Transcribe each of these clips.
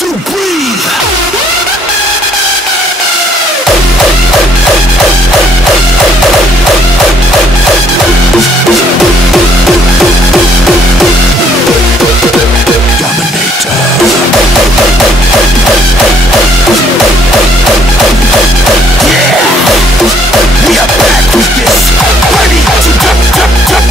to breathe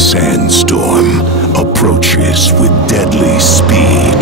sandstorm approaches with deadly speed.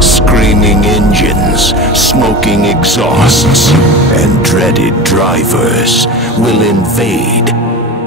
Screaming engines, smoking exhausts, and dreaded drivers will invade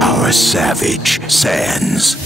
our savage sands.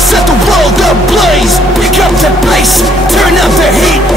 Set the world ablaze. Pick up the pace, turn up the heat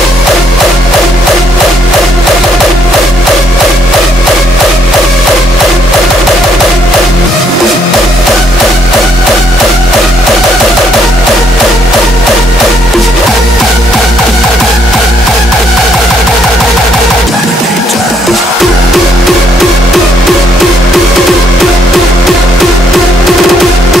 The